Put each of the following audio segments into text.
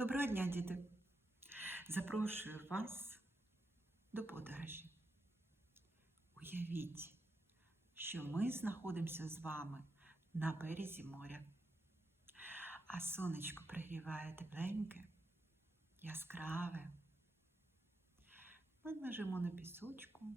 Доброго дня, діти! Запрошую вас до подорожі. Уявіть, що ми знаходимося з вами на березі моря, а сонечко пригріває тепленьке, яскраве. Ми лежимо на пісочку,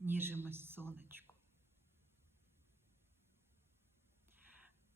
ніжимось сонечку.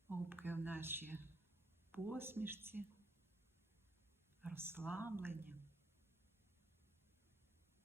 Губки в нашій посмішці розслаблені.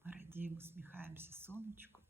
Ми радіємо, усміхаємося сонечку.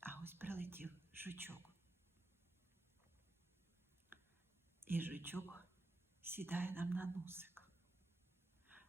А ось прилетів жучок. І жучок сідає нам на носик,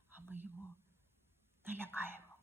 а ми його налякаємо.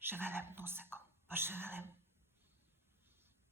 Шевелем носиком, пошевелем.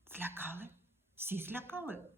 Злякали? Всі злякали?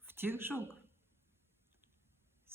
Втік жук.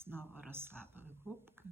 Знову розслабили губки,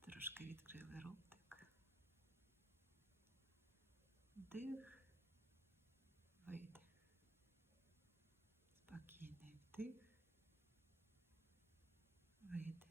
трошки відкрили ротик. Вдих, видих. Спокійний вдих, видих.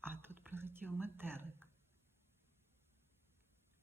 А тут прилетів метелик.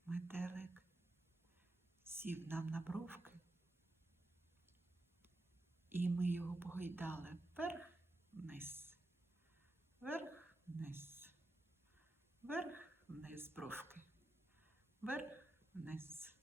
Метелик сів нам на бровки. І ми його погойдали вверх, вниз, вверх, вниз, вверх, вниз бровки, вверх, вниз.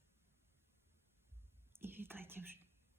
І відлетів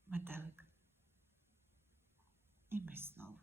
метелик. І ми знову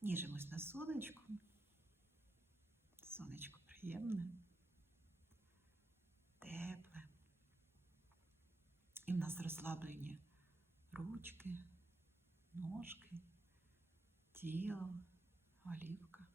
ніжимось на сонечку. Сонечко приємне, тепле. І в нас розслаблені ручки, ножки, тіло, голівка,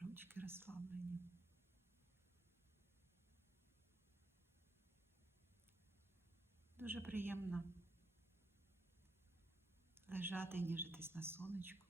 ручки розслаблені. Дуже приємно лежати і ніжитись на сонечку.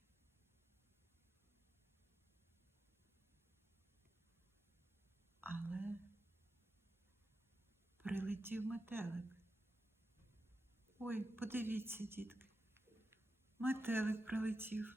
Але прилетів метелик. Ой, подивіться, дітки. Метелик прилетів.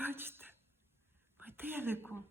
Бачите, метелику.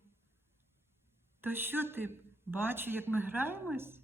То що ти бачу, як ми граємось?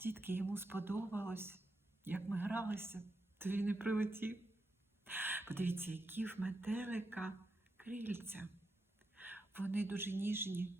Дітки йому сподобалось, як ми гралися, то він і прилетів. Подивіться, які в метелика крильця. Вони дуже ніжні,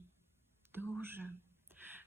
дуже.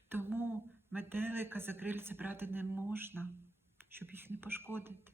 Тому метелика за крильця брати не можна щоб їх не пошкодити.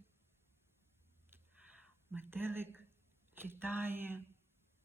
Метелик літає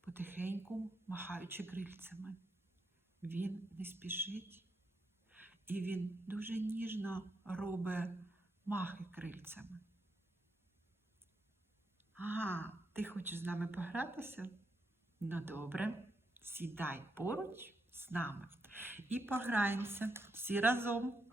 потихеньку, махаючи крильцями. Він не спішить і він дуже ніжно робить махи крильцями. Ага, ти хочеш з нами погратися? Ну добре, сідай поруч з нами і пограємося всі разом.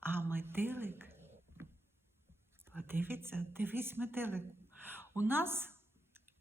А метелик, подивіться, дивись метелик. У нас,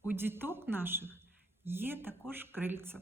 у діток наших, є також крильця.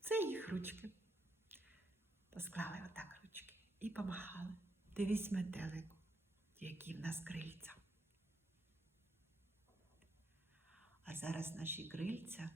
Це їх ручки. Посклали отак ручки і помахали. Дивись метелику, які в нас крильця. А зараз наші крильця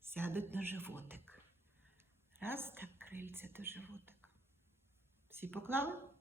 сядуть на животик. Раз так крильця до животика. Всі поклали?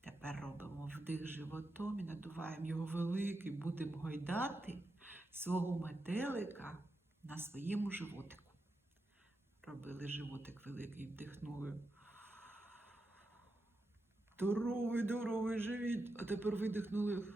Тепер робимо вдих животом і надуваємо його великий, будемо гойдати свого метелика на своєму животику. Робили животик великий, вдихнули. Здоровий, здоровий живіт. А тепер видихнули.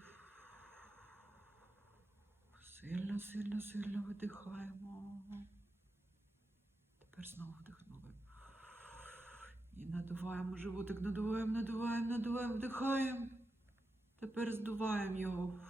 Сильно, сильно, сильно видихаємо. Тепер знову вдихнули. І надуваємо животик, надуваємо, надуваємо, надуваємо, вдихаємо. Тепер здуваємо його.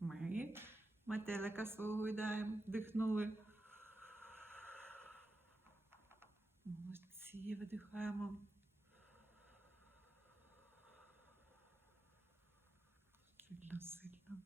Ми метелика свого гойдаємо, вдихнули. Молодці, видихаємо. Сильно, сильно.